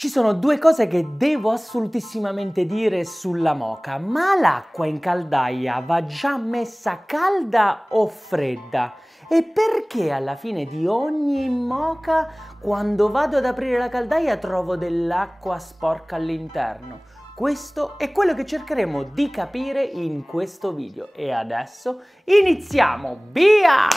Ci sono due cose che devo assolutissimamente dire sulla moca, ma l'acqua in caldaia va già messa calda o fredda? E perché alla fine di ogni moca, quando vado ad aprire la caldaia, trovo dell'acqua sporca all'interno? Questo è quello che cercheremo di capire in questo video e adesso iniziamo! Via!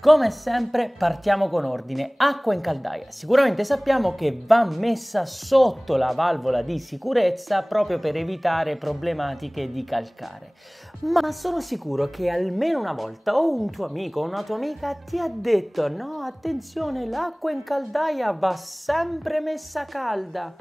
Come sempre partiamo con ordine. Acqua in caldaia. Sicuramente sappiamo che va messa sotto la valvola di sicurezza proprio per evitare problematiche di calcare. Ma sono sicuro che almeno una volta o un tuo amico o una tua amica ti ha detto no, attenzione, l'acqua in caldaia va sempre messa calda.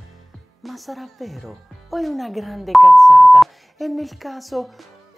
Ma sarà vero? O è una grande cazzata? E nel caso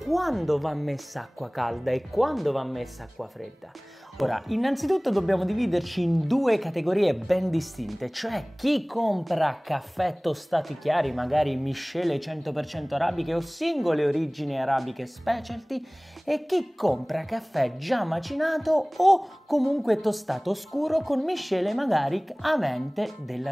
quando va messa acqua calda e quando va messa acqua fredda? Ora, innanzitutto dobbiamo dividerci in due categorie ben distinte, cioè chi compra caffè tostati chiari, magari miscele 100% arabiche o singole origini arabiche specialty, e chi compra caffè già macinato o comunque tostato scuro con miscele magari avente della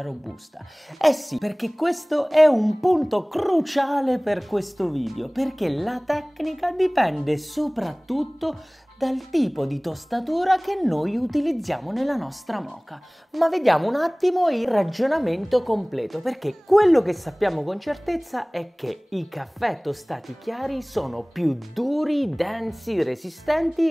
robusta. Eh sì, perché questo è un punto cruciale per questo video, perché la tecnica dipende soprattutto dal tipo di tostatura che noi utilizziamo nella nostra moca. Ma vediamo un attimo il ragionamento completo, perché quello che sappiamo con certezza è che i caffè tostati chiari sono più duri, densi, resistenti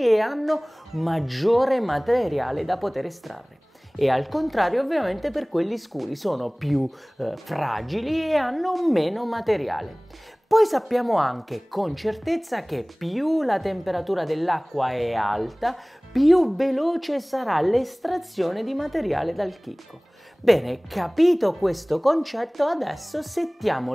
e hanno maggiore materiale da poter estrarre e al contrario ovviamente per quelli scuri sono più eh, fragili e hanno meno materiale. Poi sappiamo anche con certezza che più la temperatura dell'acqua è alta, più veloce sarà l'estrazione di materiale dal chicco. Bene, capito questo concetto, adesso settiamo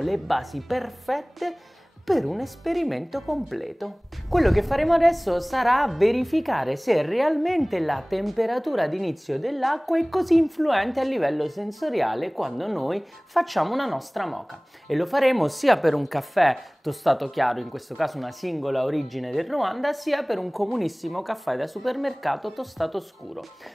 le basi perfette per un esperimento completo. Quello che faremo adesso sarà verificare se realmente la temperatura d'inizio dell'acqua è così influente a livello sensoriale quando noi facciamo una nostra moca e lo faremo sia per un caffè tostato chiaro, in questo caso una singola origine del Ruanda, sia per un comunissimo caffè da supermercato tostato scuro.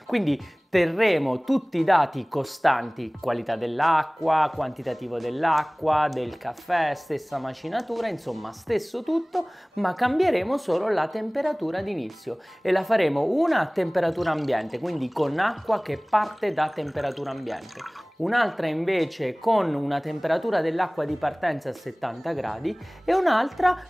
Quindi terremo tutti i dati costanti, qualità dell'acqua, quantitativo dell'acqua, del caffè, stessa macinatura, insomma stesso tutto, ma cambieremo solo la temperatura d'inizio e la faremo una a temperatura ambiente, quindi con acqua che parte da temperatura ambiente un'altra invece con una temperatura dell'acqua di partenza a 70 gradi e un'altra,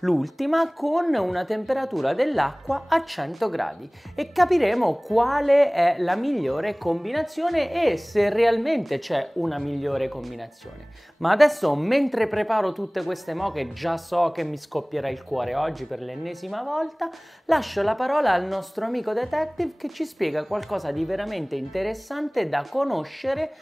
l'ultima, con una temperatura dell'acqua a 100 gradi e capiremo quale è la migliore combinazione e se realmente c'è una migliore combinazione. Ma adesso mentre preparo tutte queste moche, già so che mi scoppierà il cuore oggi per l'ennesima volta, lascio la parola al nostro amico detective che ci spiega qualcosa di veramente interessante da conoscere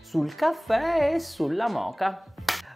sul caffè e sulla moca.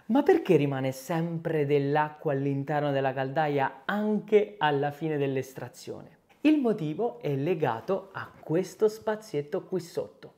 Ma perché rimane sempre dell'acqua all'interno della caldaia anche alla fine dell'estrazione? Il motivo è legato a questo spazietto qui sotto.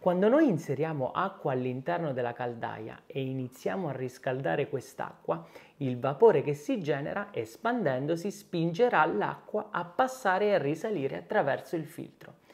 Quando noi inseriamo acqua all'interno della caldaia e iniziamo a riscaldare quest'acqua, il vapore che si genera espandendosi spingerà l'acqua a passare e a risalire attraverso il filtro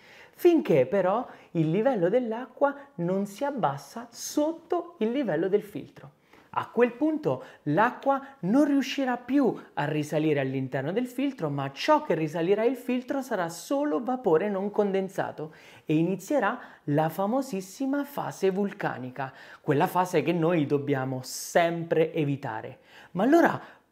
finché però il livello dell'acqua non si abbassa sotto il livello del filtro. A quel punto l'acqua non riuscirà più a risalire all'interno del filtro, ma ciò che risalirà il filtro sarà solo vapore non condensato e inizierà la famosissima fase vulcanica, quella fase che noi dobbiamo sempre evitare. Ma allora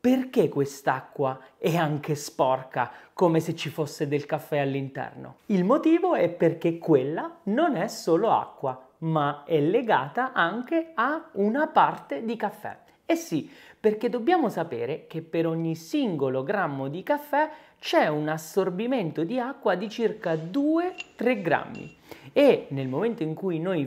perché quest'acqua è anche sporca, come se ci fosse del caffè all'interno? Il motivo è perché quella non è solo acqua, ma è legata anche a una parte di caffè. Eh sì, perché dobbiamo sapere che per ogni singolo grammo di caffè c'è un assorbimento di acqua di circa 2-3 grammi e nel momento in cui noi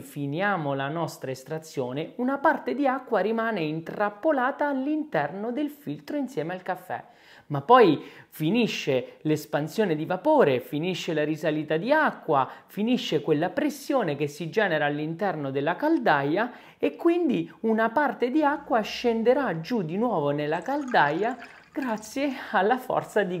finiamo la nostra estrazione una parte di acqua rimane intrappolata all'interno del filtro insieme al caffè. Ma poi finisce l'espansione di vapore, finisce la risalita di acqua, finisce quella pressione che si genera all'interno della caldaia e quindi una parte di acqua scenderà giù di nuovo nella caldaia grazie alla forza di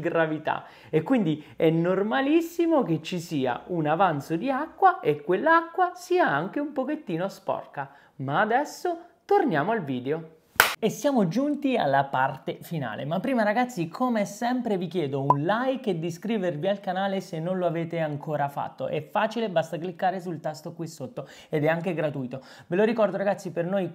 gravità e quindi è normalissimo che ci sia un avanzo di acqua e quell'acqua sia anche un pochettino sporca. Ma adesso torniamo al video. E siamo giunti alla parte finale, ma prima ragazzi come sempre vi chiedo un like e di iscrivervi al canale se non lo avete ancora fatto, è facile, basta cliccare sul tasto qui sotto ed è anche gratuito. Ve lo ricordo ragazzi, per noi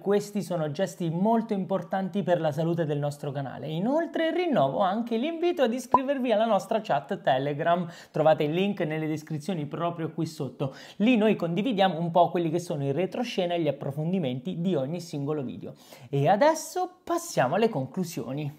questi sono gesti molto importanti per la salute del nostro canale. Inoltre rinnovo anche l'invito ad iscrivervi alla nostra chat Telegram, trovate il link nelle descrizioni proprio qui sotto. Lì noi condividiamo un po' quelli che sono i retroscena e gli approfondimenti di ogni singolo video. E adesso adesso passiamo alle conclusioni.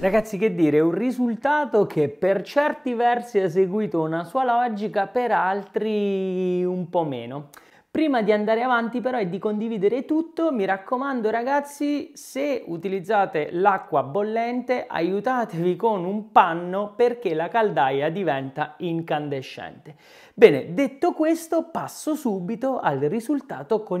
Ragazzi, che dire, un risultato che per certi versi ha seguito una sua logica, per altri un po' meno. Prima di andare avanti però e di condividere tutto, mi raccomando ragazzi, se utilizzate l'acqua bollente, aiutatevi con un panno perché la caldaia diventa incandescente. Bene, detto questo, passo subito al risultato con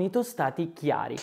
i tostati chiari.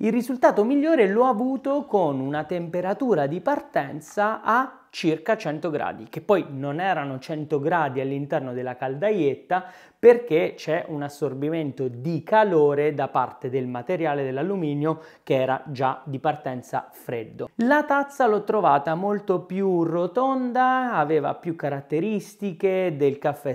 Il risultato migliore l'ho avuto con una temperatura di partenza a circa 100 gradi, che poi non erano 100 gradi all'interno della caldaietta perché c'è un assorbimento di calore da parte del materiale dell'alluminio che era già di partenza freddo. La tazza l'ho trovata molto più rotonda, aveva più caratteristiche del caffè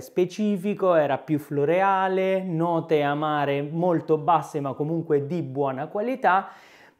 specifico, era più floreale, note amare molto basse ma comunque di buona qualità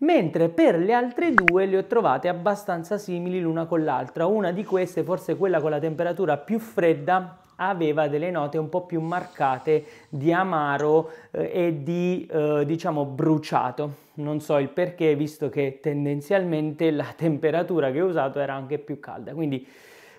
mentre per le altre due le ho trovate abbastanza simili l'una con l'altra. Una di queste, forse quella con la temperatura più fredda, aveva delle note un po' più marcate di amaro eh, e di eh, diciamo bruciato. Non so il perché, visto che tendenzialmente la temperatura che ho usato era anche più calda. Quindi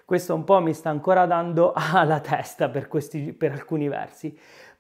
questo un po' mi sta ancora dando alla testa per, questi, per alcuni versi.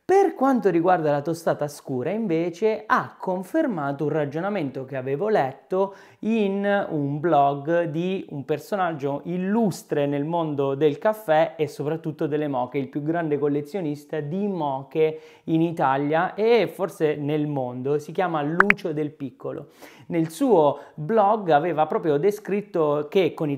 Per quanto riguarda la tostata scura, invece, ha confermato un ragionamento che avevo letto in un blog di un personaggio illustre nel mondo del caffè e soprattutto delle moche, il più grande collezionista di moche in Italia e forse nel mondo, si chiama Lucio del Piccolo. Nel suo blog aveva proprio descritto che con i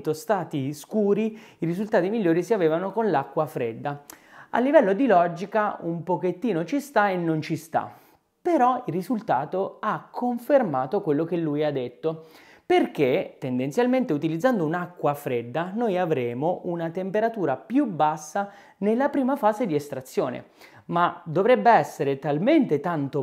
tostati scuri i risultati migliori si avevano con l'acqua fredda. A livello di logica un pochettino ci sta e non ci sta, però il risultato ha confermato quello che lui ha detto. Perché tendenzialmente utilizzando un'acqua fredda noi avremo una temperatura più bassa nella prima fase di estrazione, ma dovrebbe essere talmente tanto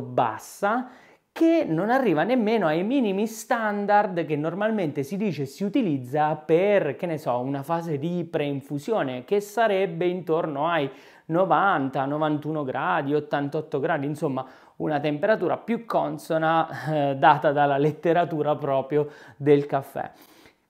bassa che non arriva nemmeno ai minimi standard che normalmente si dice si utilizza per, che ne so, una fase di preinfusione che sarebbe intorno ai 90, 91 gradi, 88 gradi, insomma una temperatura più consona eh, data dalla letteratura proprio del caffè.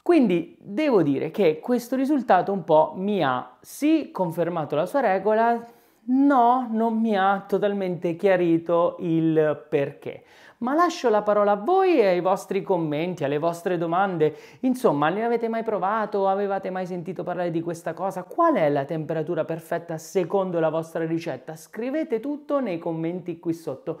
Quindi devo dire che questo risultato un po' mi ha sì confermato la sua regola, no, non mi ha totalmente chiarito il perché ma lascio la parola a voi e ai vostri commenti, alle vostre domande. Insomma, ne avete mai provato? Avevate mai sentito parlare di questa cosa? Qual è la temperatura perfetta secondo la vostra ricetta? Scrivete tutto nei commenti qui sotto.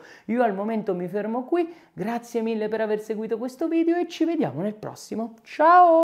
Io al momento mi fermo qui, grazie mille per aver seguito questo video e ci vediamo nel prossimo. Ciao!